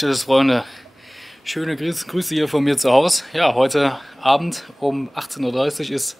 Freunde, schöne Grüße hier von mir zu Hause. Ja, heute Abend um 18.30 Uhr ist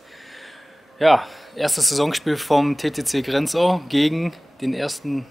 ja, erstes Saisonspiel vom TTC Grenzau gegen den ersten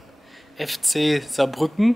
FC Saarbrücken.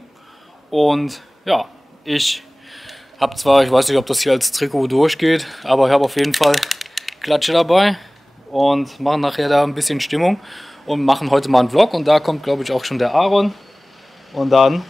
Und ja, ich habe zwar, ich weiß nicht, ob das hier als Trikot durchgeht, aber ich habe auf jeden Fall Klatsche dabei und machen nachher da ein bisschen Stimmung und machen heute mal einen Vlog. Und da kommt, glaube ich, auch schon der Aaron. Und dann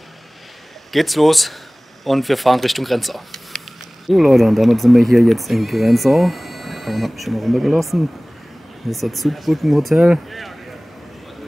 geht's los und wir fahren Richtung Grenzau. So Leute, und damit sind wir hier jetzt in Grenzau. Aaron hat mich schon mal runtergelassen. Hier ist das Zugbrückenhotel.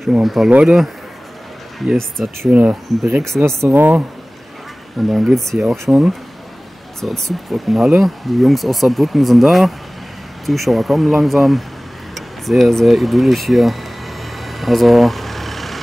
Schon mal ein paar Leute. Hier ist das schöne Brex Restaurant. Und dann geht es hier auch schon zur Zugbrückenhalle. Die Jungs aus Saarbrücken sind da. Zuschauer kommen langsam. Sehr, sehr idyllisch hier. Also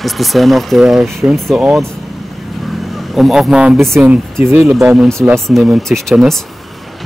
ist bisher noch der schönste Ort, um auch mal ein bisschen die Seele baumeln zu lassen neben dem Tischtennis.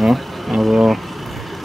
Ja, also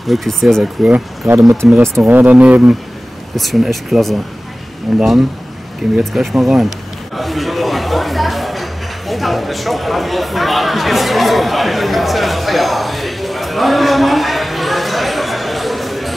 wirklich sehr, sehr cool. Gerade mit dem Restaurant daneben ist schon echt klasse. Und dann gehen wir jetzt gleich mal rein.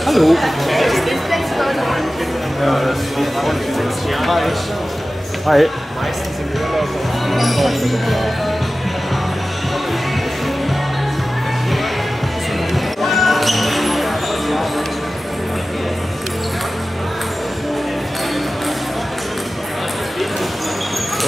Hallo. Hi. Meistens.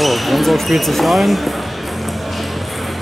So, Gronsau spielt sich ein.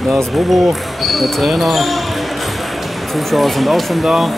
Da ist Robo, der Trainer. Die Zuschauer sind auch schon da.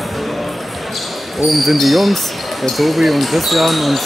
Oben sind die Jungs, der Tobi und Christian und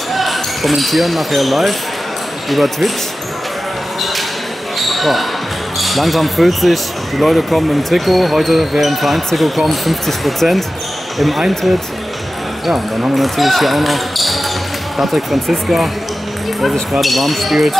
kommentieren nachher live über Twitch. Ja, langsam füllt sich, die Leute kommen im Trikot. Heute, wer im Vereinstrikot kommt, 50 Prozent im Eintritt. Ja, dann haben wir natürlich hier auch noch Patrick Franziska, der sich gerade warm spielt.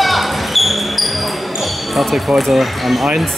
Patrick heute an 1.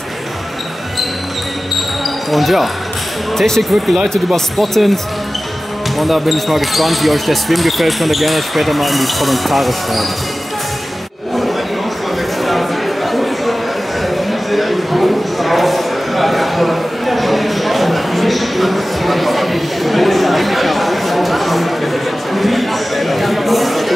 Und ja, Technik wird geleitet über Spottint. Und da bin ich mal gespannt, wie euch der Stream gefällt. Könnt ihr gerne später mal in die Kommentare schreiben.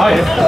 Hi.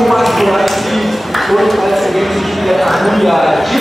Thomas Borazzi und als Ergänzungsspieler Julia G.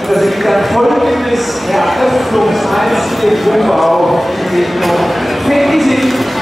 Und das gibt dann folgendes Eröffnungseins in Grünbau gegen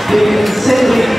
gegen Cedric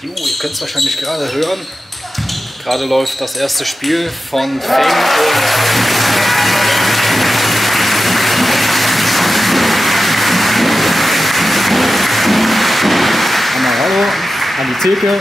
Jo, ihr könnt es wahrscheinlich gerade hören. Gerade läuft das erste Spiel von Feng und hallo an die Theke.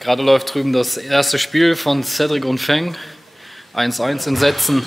Gerade läuft drüben das erste Spiel von Cedric und Feng. 1-1 in Sätzen.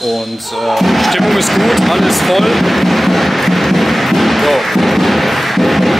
Und äh, Stimmung ist gut, alles voll. So.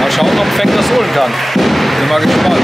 Mal schauen, ob Feng das holen kann. Bin mal gespannt.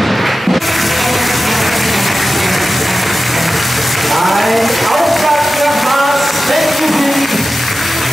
Ein Auftrag nach Maß, Feldgebiet.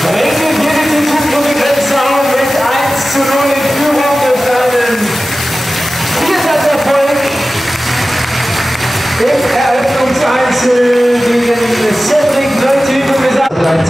Bringen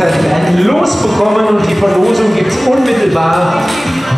Leute gesagt. Gleichzeitig ein Los bekommen und die Verlosung gibt es unmittelbar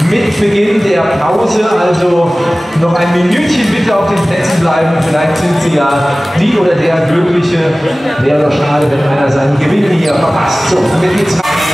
mit Beginn der Pause. Also noch ein Minütchen bitte auf den Plätzen bleiben. Vielleicht sind Sie ja die oder der Glückliche. Wäre doch schade, wenn einer seinen Gewinn hier verpasst. So, damit geht's Einmal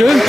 lächeln.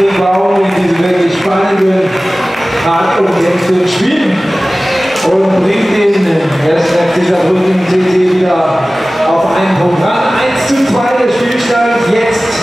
Den Baum in diesem wirklich spannenden, hart umkämpften Spiel und bringt den ersten FC Saarbrücken CC wieder auf Punkt ran. 1 zu 2 der Spielstand. Jetzt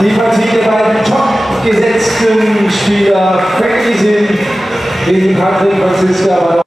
die Partie der beiden top gesetzten Spieler Frankie sind gegen Patrick Franziska.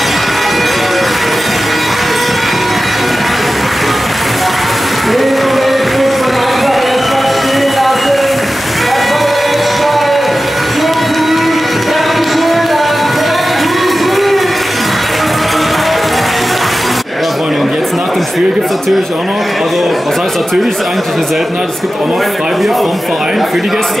Natürlich auch noch, also was heißt natürlich, ist eigentlich eine Seltenheit, es gibt auch noch Freibier vom Verein für die Gäste.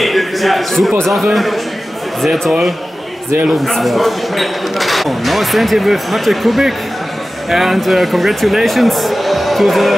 Super Sache, sehr toll, sehr lobenswert. Oh, now I stand here with Maciej Kubik and uh, congratulations to the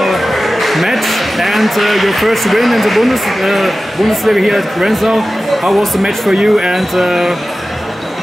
match and uh, your first win in the Bundes uh, Bundesliga here at Grenzau. How was the match for you and uh,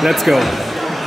let's go.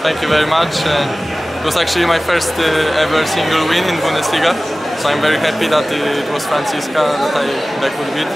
Thank you very much. Uh, it was actually my first uh, ever single win in Bundesliga, so I'm very happy that it was Francisca that I, that I could beat.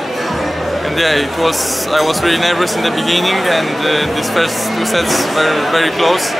And yeah, it was. I was really nervous in the beginning, and uh, these first two sets were very close.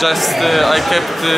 Just uh, I kept uh,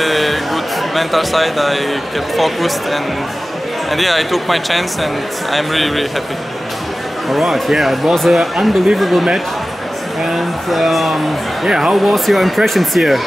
good mental side. I kept focused, and and yeah, I took my chance, and I'm really really happy. All right, yeah, it was an unbelievable match. And um, yeah, how was your impressions here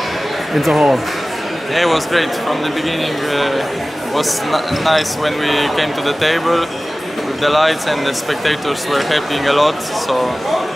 in the hall? Yeah, it was great from the beginning. Uh, was n- nice when we came to the table with the lights and the spectators were helping a lot. So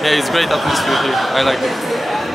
yeah, it's great atmosphere here. I like it.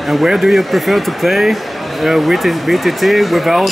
And where do you prefer to play uh, with VTT without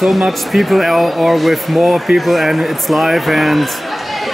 so much people or, or with more people and it's live and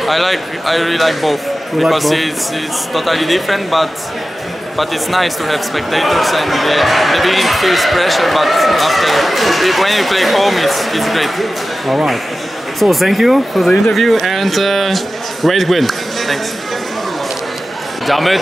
I like. I really like both You like because both? it's it's totally different, but. But it's nice to have spectators and yeah, the beginning feels pressure, but after when you play home, it's, it's great. all right. So thank you for the interview and uh, great win. Thanks. Damit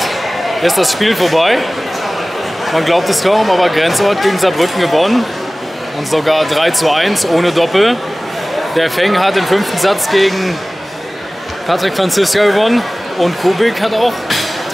ist das Spiel vorbei. Man glaubt es kaum, aber Grenzau hat gegen Saarbrücken gewonnen. Und sogar 3 zu 1 ohne Doppel. Der Feng hat im fünften Satz gegen Patrick Franziska gewonnen. Und Kubik hat auch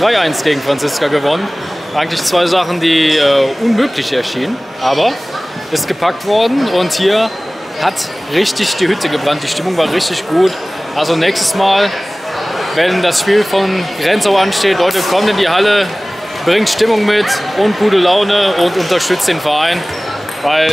3-1 gegen Franziska gewonnen. Eigentlich zwei Sachen, die äh, unmöglich erschienen. Aber ist gepackt worden und hier hat richtig die Hütte gebrannt. Die Stimmung war richtig gut. Also nächstes Mal wenn das Spiel von Grenzau ansteht. Leute, kommt in die Halle, bringt Stimmung mit und gute Laune und unterstützt den Verein, weil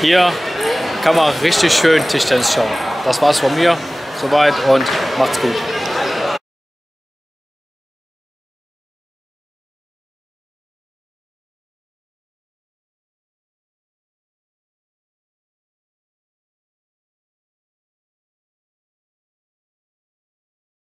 hier kann man richtig schön Tischtennis schauen. Das war's von mir soweit und macht's gut.